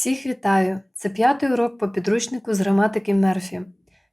Всіх вітаю! Це п'ятий урок по підручнику з граматики Мерфі.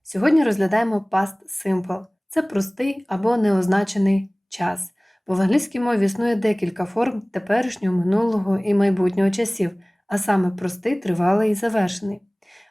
Сьогодні розглядаємо past simple. Це простий або неозначений час. Бо в англійській мові існує декілька форм теперішнього, минулого і майбутнього часів, а саме простий, тривалий і завершений.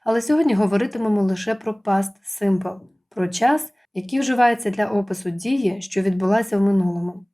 Але сьогодні говоритимемо лише про past simple, про час, який вживається для опису дії, що відбулася в минулому.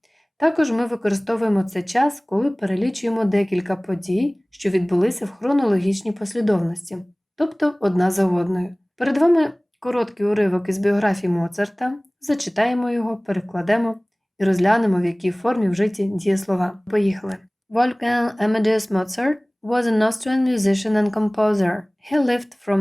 Також ми використовуємо цей час, коли перелічуємо декілька подій, що відбулися в хронологічній послідовності, тобто одна за одною. Перед вами короткий уривок із біографії Моцарта, зачитаємо його, перекладемо і розглянемо, в якій формі вжиті дієслова. Поїхали. Wolfgang Amadeus Mozart was an Austrian musician and composer. He lived from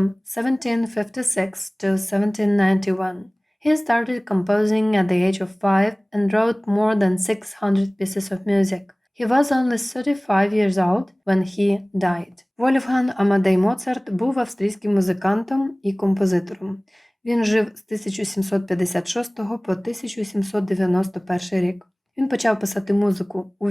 1756 to 1791. He started composing at the age of five and wrote more than 600 pieces of music. He was only 35 years old when he died. Вольфган Амадей Моцарт був австрійським музикантом і композитором. Він жив з 1756 по 1791 рік. Він почав писати музику у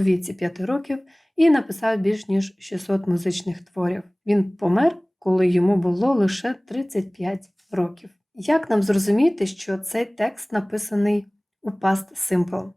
віці 5 років і написав більш ніж 600 музичних творів. Він помер, коли йому було лише 35 років. Як нам зрозуміти, що цей текст написаний у past simple?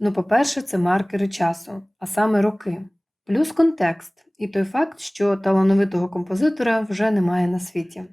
Ну, по-перше, це маркери часу, а саме роки, плюс контекст і той факт, що талановитого композитора вже немає на світі.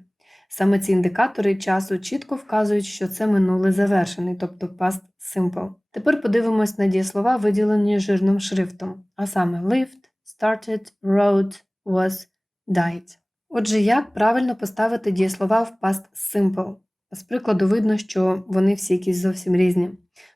Саме ці індикатори часу чітко вказують, що це минулий завершений, тобто past simple. Тепер подивимось на дієслова, виділені жирним шрифтом, а саме lived, started, wrote, was, died. Отже, як правильно поставити дієслова в past simple? З прикладу видно, що вони всі якісь зовсім різні.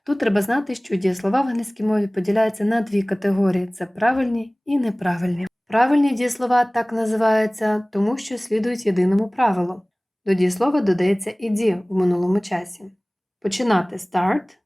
Тут треба знати, що дієслова в англійській мові поділяються на дві категорії: це правильні і неправильні. Правильні дієслова так називаються, тому що слідують єдиному правилу. До дієслова додається «ed» в минулому часі. Починати start,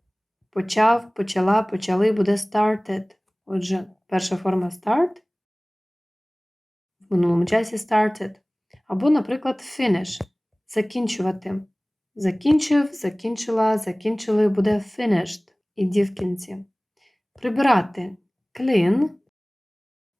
почав, почала, почали буде started. Отже, перша форма start в минулому часі started. Або, наприклад, finish закінчувати. Закінчив, закінчила, закінчили буде finished. Іді в кінці. Прибирати clean.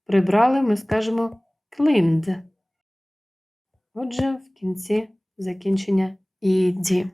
Прибрали, ми скажемо cleaned. Отже, в кінці закінчення іді.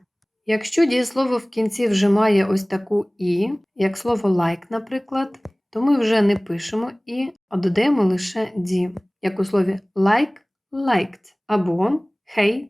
Якщо дієслово в кінці вже має ось таку і, як слово like, наприклад, то ми вже не пишемо і, а додаємо лише ді, як у слові like, liked, або hate,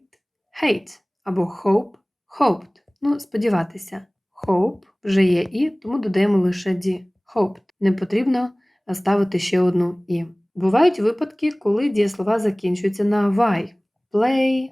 hate, або hope, hoped. Ну, сподіватися. Hope вже є і, тому додаємо лише ді. Hoped. Не потрібно ставити ще одну і. Бувають випадки, коли дієслова закінчуються на y. Play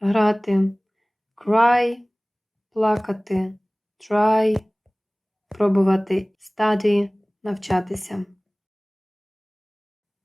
грати, cry плакати, try пробувати, study навчатися.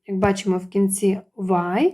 Як бачимо в кінці y,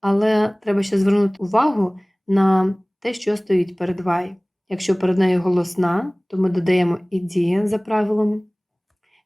але треба ще звернути увагу на те, що стоїть перед y. Якщо перед нею голосна, то ми додаємо «ed» за правилом.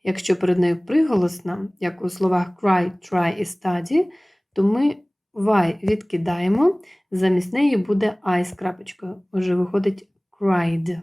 Якщо перед нею приголосна, як у словах cry, try і study, то ми y відкидаємо, замість неї буде I з крапочкою. Отже, виходить cried.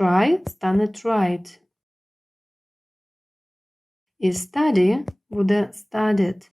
Try стане tried. І study буде studied.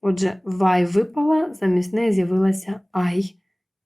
Отже, y випала, замість неї з'явилася I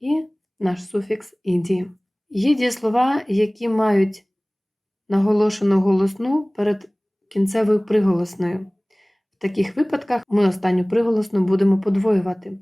і наш суфікс «ed». Є дієслова, які мають наголошену голосну перед кінцевою приголосною. В таких випадках ми останню приголосну будемо подвоювати.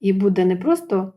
І буде не просто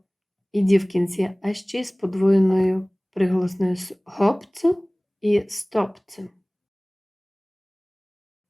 «іді» в кінці, а ще й з подвоєною приголосною «hopped» і «stopped».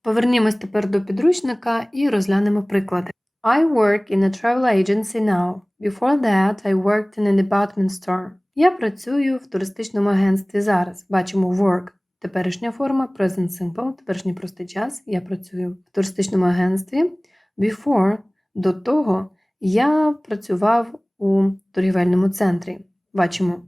Повернімось тепер до підручника і розглянемо приклади. I work in a travel agency now. Before that, I worked in a department store. Я працюю в туристичному агентстві зараз. Бачимо work. Теперішня форма present simple, теперішній простий час. Я працюю в туристичному агентстві. Before до того я працював у торгівельному центрі. Бачимо,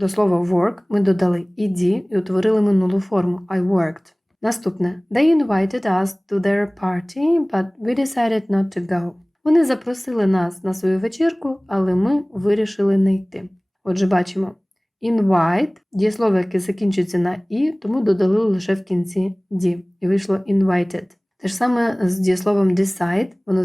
до слова work ми додали «ed» і утворили минулу форму I worked. Наступне. They invited us to their party, but we decided not to go. Вони запросили нас на свою вечірку, але ми вирішили не йти. Отже, бачимо invite, дієслово, яке закінчується на і, тому додали лише в кінці «ді» і вийшло invited. Те ж саме з дієсловом decide, воно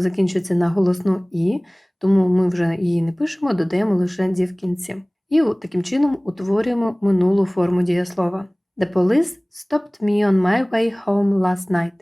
закінчується на голосну і, тому ми вже її не пишемо, додаємо лише ді в кінці. І таким чином утворюємо минулу форму дієслова. The police stopped me on my way home last night.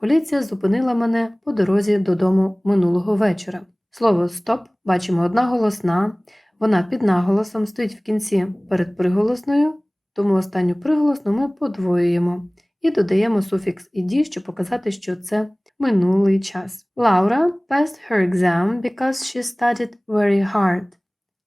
Поліція зупинила мене по дорозі додому минулого вечора. Слово stop бачимо одна голосна, вона під наголосом стоїть в кінці перед приголосною, тому останню приголосну ми подвоюємо і додаємо суфікс «ed», щоб показати, що це минулий час. Laura passed her exam because she studied very hard.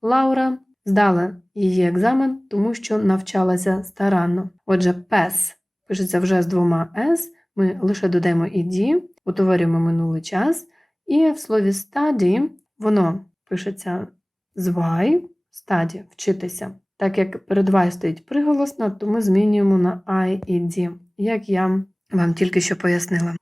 Лаура здала її екзамен, тому що навчалася старанно. Отже, pass пишеться вже з двома s, ми лише додаємо «ed», утворюємо минулий час, і в слові study воно пишеться з y, study, вчитися. Так як перед y стоїть приголосна, то ми змінюємо на I і D, як я вам тільки що пояснила.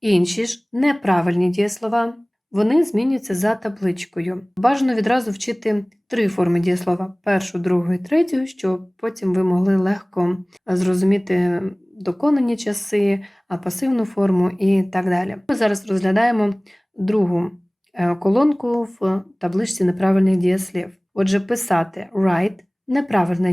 Інші ж неправильні дієслова, вони змінюються за табличкою. Бажано відразу вчити три форми дієслова: першу, другу і третю, щоб потім ви могли легко зрозуміти доконані часи, пасивну форму і так далі. Ми зараз розглядаємо другу е, колонку в табличці неправильних дієслів. Отже, писати write неправильне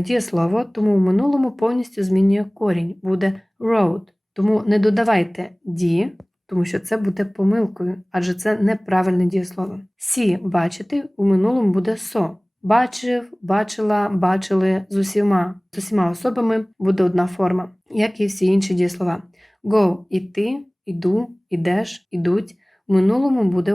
дієслово, тому в минулому повністю змінює корінь, буде road. Тому не додавайте «ді», тому що це буде помилкою, адже це неправильне дієслово. Сі бачити у минулому буде со. Бачив, бачила, бачили з усіма. З усіма особами буде одна форма, як і всі інші дієслова. Go іти, іду, ідеш, ідуть. У минулому буде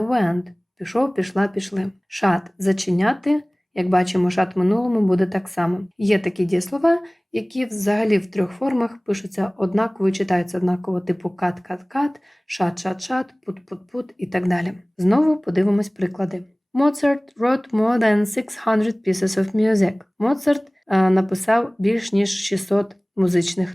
went. Пішов, пішла, пішли. Шат зачиняти. Як бачимо, шат в минулому буде так само. Є такі дієслова, які взагалі в трьох формах пишуться однаково і читаються однаково, типу кат-кат-кат, шат-шат-шат, пут-пут-пут і так далі. Знову подивимось приклади. Mozart wrote more than 600 pieces of music. Моцарт е, написав більш ніж 600 музичних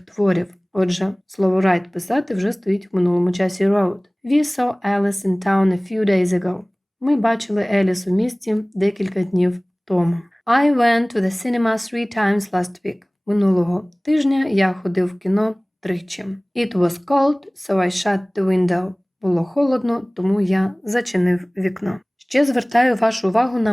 творів. Отже, слово write писати вже стоїть в минулому часі wrote. We saw Alice in town a few days ago. Ми бачили Еліс у місті декілька днів тому. I went to the cinema three times last week. Минулого тижня я ходив в кіно тричі. It was cold, so I shut the window. Було холодно, тому я зачинив вікно. Ще звертаю вашу увагу на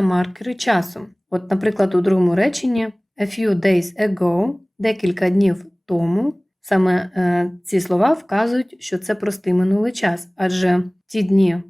маркери часу. От, наприклад, у другому реченні a few days ago, декілька днів тому. Саме е, ці слова вказують, що це простий минулий час, адже ті дні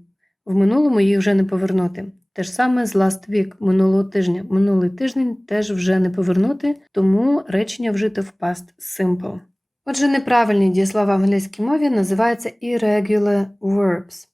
в минулому їх вже не повернути. Те ж саме з last week минулого тижня. Минулий тиждень теж вже не повернути, тому речення вжити в past simple. Отже, неправильні дієслова в англійській мові називаються irregular verbs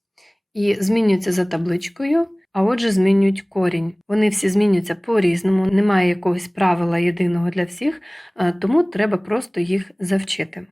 і змінюються за табличкою, а отже, змінюють корінь. Вони всі змінюються по-різному, немає якогось правила єдиного для всіх, е, тому треба просто їх завчити.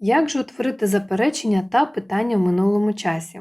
Як же утворити заперечення та питання в минулому часі?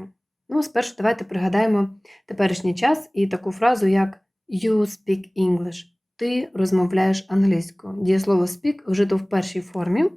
Ну, спершу давайте пригадаємо теперішній час і таку фразу, як You speak English. Ти розмовляєш англійською. Дієслово speak вжито в першій формі.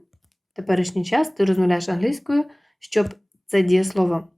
Теперішній час ти розмовляєш англійською. Щоб це дієслово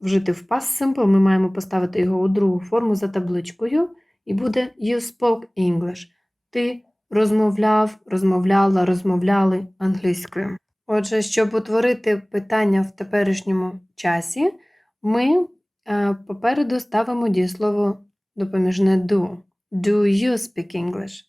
вжити в past simple, ми маємо поставити його у другу форму за табличкою, і буде You spoke English. Ти розмовляв, розмовляла, розмовляли англійською. Отже, щоб утворити питання в теперішньому часі, ми е, попереду ставимо дієслово допоміжне do. Do you speak English?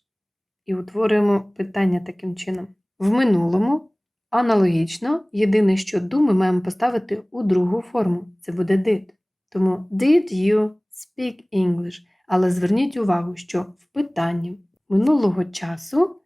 І утворюємо питання таким чином. В минулому аналогічно, єдине, що do ми маємо поставити у другу форму. Це буде did. Тому did you speak English? Але зверніть увагу, що в питанні минулого часу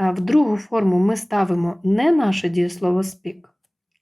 е, в другу форму ми ставимо не наше дієслово speak,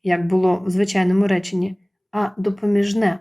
як було в звичайному реченні, а допоміжне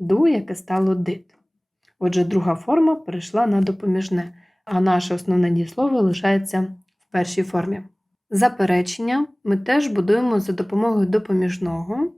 do, яке стало did. Отже, друга форма перейшла на допоміжне, а наше основне дієслово лишається в першій формі. Заперечення ми теж будуємо за допомогою допоміжного.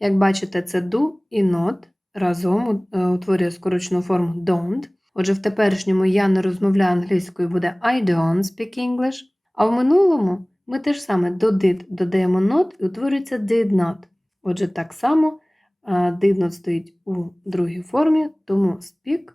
Як бачите, це do і not разом е, утворює скорочену форму don't. Отже, в теперішньому я не розмовляю англійською буде I don't speak English. А в минулому ми теж саме до did додаємо not і утворюється did not. Отже, так само not стоїть у другій формі, тому speak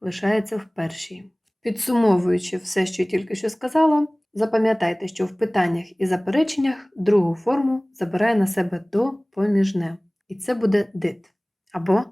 лишається в першій. Підсумовуючи все, що я тільки що сказала, запам'ятайте, що в питаннях і запереченнях другу форму забирає на себе допоміжне. і це буде did або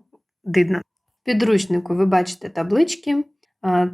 дидно. В підручнику ви бачите таблички.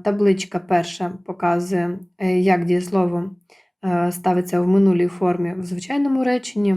Табличка перша показує, е, як дієслово е, ставиться в минулій формі в звичайному реченні,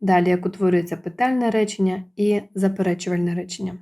далі як утворюється питальне речення і заперечувальне речення.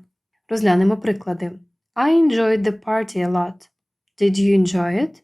Розглянемо приклади. I enjoyed the party a lot. Did you enjoy it?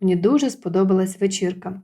Мені дуже сподобалась вечірка.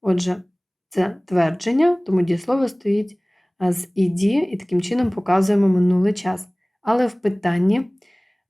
Отже, це твердження, тому дієслово стоїть з ed, і таким чином показуємо минулий час. Але в питанні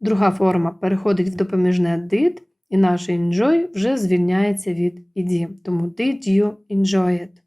друга форма переходить в допоміжне did, і наш enjoy вже звільняється від ed. Тому did you enjoy it?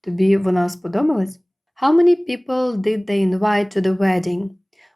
Тобі вона сподобалась? How many people did they invite to the wedding?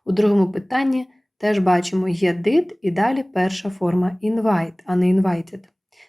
У другому питанні теж бачимо є did і далі перша форма invite, а не invited.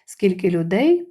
Скільки людей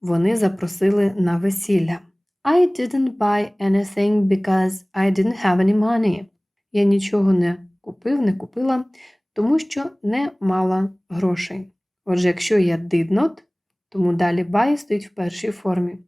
вони запросили на весілля? I didn't buy anything because I didn't have any money. Я нічого не купив, не купила, тому що не мала грошей. Отже, якщо я did not, тому далі buy стоїть в першій формі.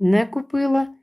Не купила,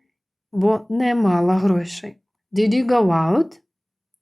бо не мала грошей. Did you go out?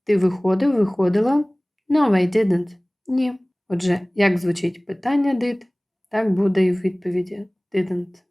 Ти виходив, виходила? No, I didn't. Ні. Отже, як звучить питання did, так буде і в відповіді didn't.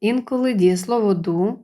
Інколи дієслово do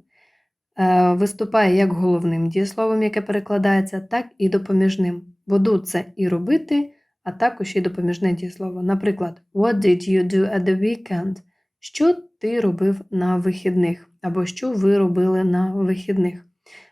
е, виступає як головним дієсловом, яке перекладається, так і допоміжним. Бо do – це і робити, а також і допоміжне дієслово. Наприклад, What did you do at the weekend? Що ти робив на вихідних? Або що ви робили на вихідних?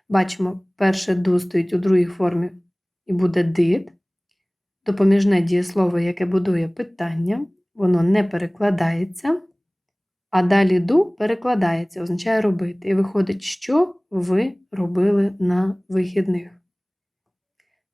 Бачимо, перше do стоїть у другій формі і буде did. Допоміжне дієслово, яке будує питання, воно не перекладається. А далі do перекладається, означає робити. І виходить, що ви робили на вихідних.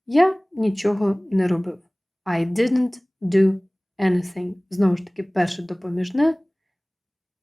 Я нічого не робив. I didn't do anything. Знову ж таки, перше допоміжне,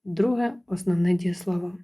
друге основне дієслово.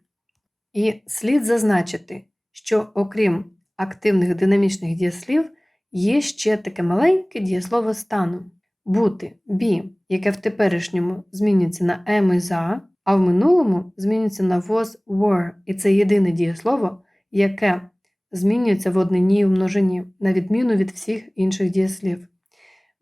І слід зазначити, що окрім активних динамічних дієслів, є ще таке маленьке дієслово стану. Бути be, яке в теперішньому змінюється на am і за, а в минулому змінюється на was were. І це єдине дієслово, яке змінюється в однині і в множині, на відміну від всіх інших дієслів.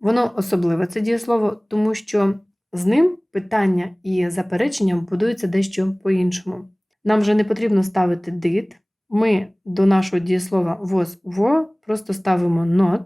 Воно особливе це дієслово, тому що з ним питання і заперечення будуються дещо по-іншому. Нам вже не потрібно ставити did. Ми до нашого дієслова was were просто ставимо not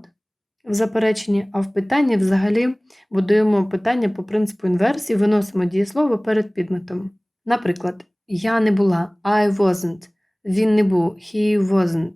в запереченні, а в питанні взагалі будуємо питання по принципу інверсії, виносимо дієслово перед підметом. Наприклад, я не була, I wasn't, він не був, he wasn't,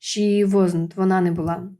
she wasn't, вона не була,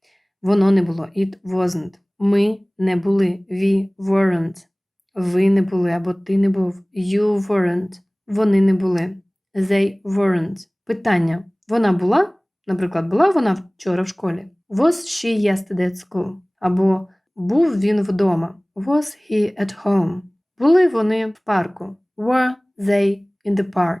воно не було, it wasn't. Ми не були, we weren't. Ви не були або ти не був, you weren't. Вони не були, they weren't. Питання: вона була? Наприклад, була вона вчора в школі? Was she yesterday at school? Або був він вдома? Was he at home? Були вони в парку? Were they in the park?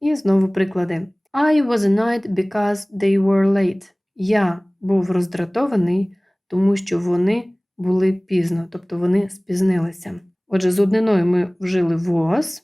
І знову приклади. I was annoyed because they were late. Я був роздратований, тому що вони були пізно, тобто вони спізнилися. Отже, з одниною ми вжили was,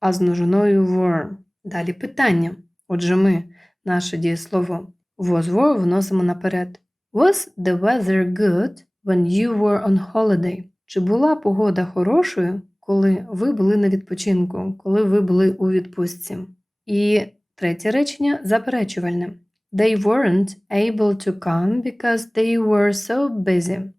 а з множиною were. Далі питання. Отже, ми наше дієслово was were вносимо наперед. Was the weather good when you were on holiday? Чи була погода хорошою, коли ви були на відпочинку, коли ви були у відпустці? І третє речення заперечувальне. They weren't able to come because they were so busy.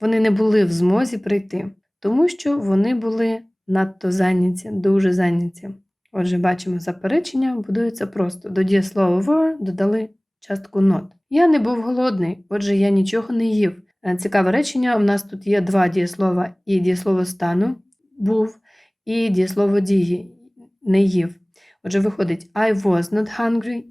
Вони не були в змозі прийти, тому що вони були надто зайняті, дуже зайняті. Отже, бачимо, заперечення будується просто. До дієслова were додали частку not. Я не був голодний, отже, я нічого не їв. Е, Цікаве речення. У нас тут є два дієслова і дієслово стану був, і дієслово дії не їв. Отже, виходить, I was not hungry,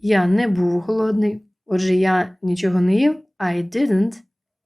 я не був голодний. Отже, я нічого не їв. I didn't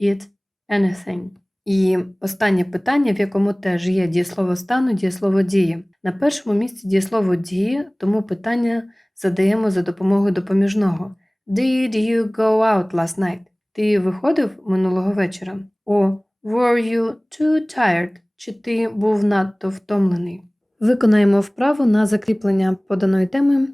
eat anything. І останнє питання, в якому теж є дієслово стану, дієслово дії. На першому місці дієслово дії, тому питання задаємо за допомогою допоміжного. Did you go out last night? Ти виходив минулого вечора? О, were you too tired? Чи ти був надто втомлений? Виконаємо вправу на закріплення поданої теми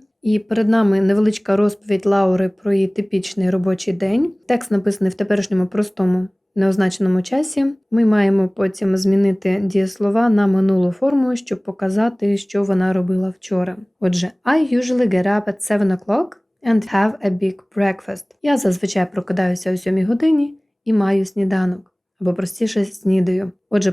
І перед нами невеличка розповідь Лаури про її типічний робочий день. Текст написаний в теперішньому простому неозначеному часі. Ми маємо потім змінити дієслова на минулу форму, щоб показати, що вона робила вчора. Отже, I usually get up at 7 o'clock and have a big breakfast. Я зазвичай прокидаюся о 7 годині і маю сніданок, або простіше снідаю. Отже,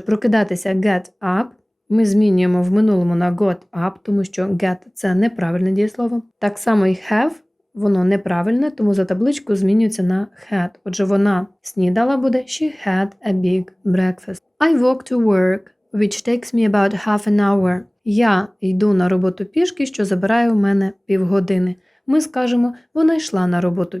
прокидатися get up ми змінюємо в минулому на got up, тому що get – це неправильне дієслово. Так само і have воно неправильне, тому за табличку змінюється на had. Отже, вона снідала буде she had a big breakfast. I walk to work, which takes me about half an hour. Я йду на роботу пішки, що забирає у мене півгодини. Ми скажемо, вона йшла на роботу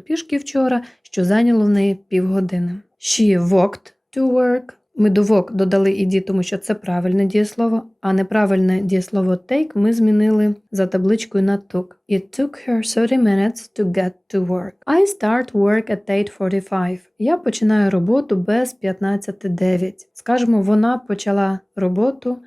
пішки вчора, що зайняло в неї півгодини. She walked to work. Walk додали іді, тому що це правильне дієслово, а неправильне дієслово take ми змінили за табличкою на took. It took her 30 minutes to get to work. I start work at 8.45. Я починаю роботу без 15.9. Скажемо, вона почала роботу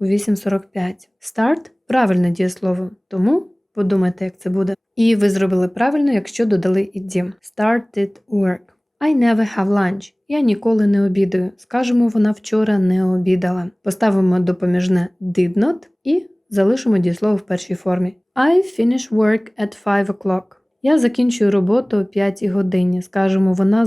у 8.45. Start – правильне дієслово, тому подумайте, як це буде. І ви зробили правильно, якщо додали іді. Started work. I never have lunch. Я ніколи не обідаю. Скажемо, вона вчора не обідала. Поставимо допоміжне did not і залишимо дієслово в першій формі. I finish work at 5 o'clock. Я закінчую роботу о 5 годині. Скажемо, вона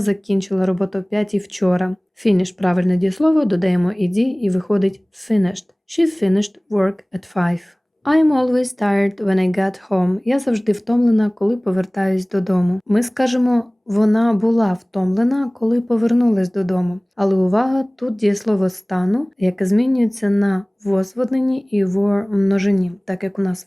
закінчила роботу о 5 вчора. Finish – правильне дієслово, додаємо ed і виходить finished. She finished work at 5. I'm always tired when I get home. Я завжди втомлена, коли повертаюсь додому. Ми скажемо, вона була втомлена, коли повернулась додому. Але увага, тут дієслово стану, яке змінюється на возводненні і в множині. Так як у нас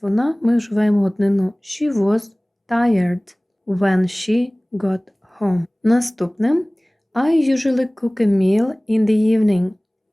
вона, ми вживаємо однину She was tired when she got home. Наступне I usually cook a meal in the evening.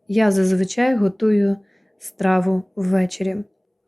Я зазвичай готую страву ввечері.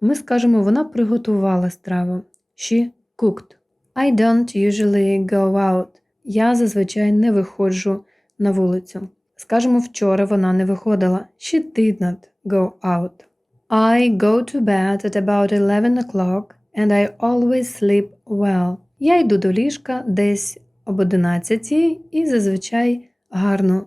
Ми скажемо, вона приготувала страву. She cooked. I don't usually go out. Я зазвичай не виходжу на вулицю. Скажемо, вчора вона не виходила. She did not go out. I go to bed at about 11 o'clock and I always sleep well. Я йду до ліжка десь об 11 і зазвичай гарно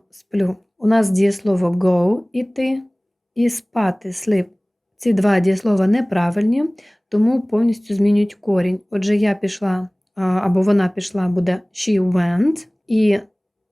сплю. У нас дієслово go іти і спати sleep. Ці два дієслова неправильні, тому повністю змінюють корінь. Отже, я пішла або вона пішла, буде she went, і е,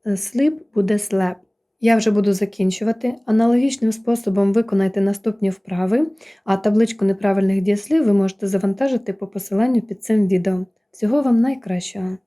sleep буде slept. Я вже буду закінчувати. Аналогічним способом виконайте наступні вправи, а табличку неправильних дієслів ви можете завантажити по посиланню під цим відео. Всього вам найкращого!